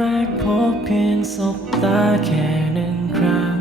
แรกพบเพียงสบตาแค่หนึ่งครั้ง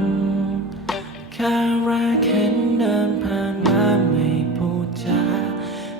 แค่แรกเห็นเดินผ่านมาไม่พูดจา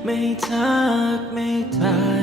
ไม่ทักไม่ทาย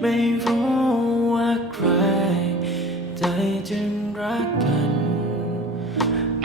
ไม่รู้ว่าใคร ใจจึงรักกัน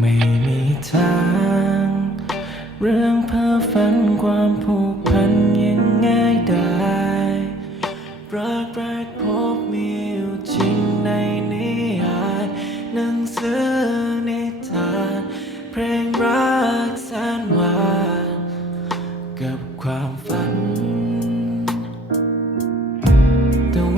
ไม่มีทาง เรื่องเพ้อฝันความผูกพันยังง่ายได้รักแรกพบมี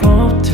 พบเธอ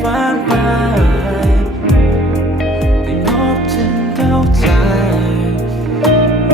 ฝันไปได้พบจึงเข้าใจม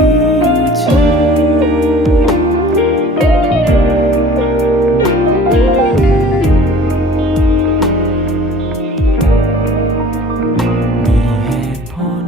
ีเหตุผล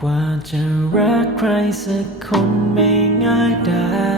กว่าจะรักใครสักคนไม่ง่ายได้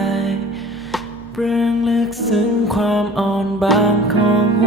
เรื่องลึกซึ้งความอ่อนบางของหัว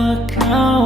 ใ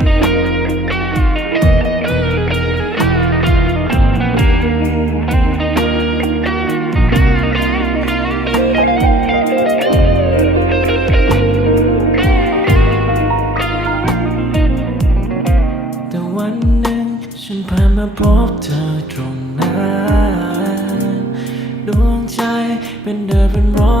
เป็นเ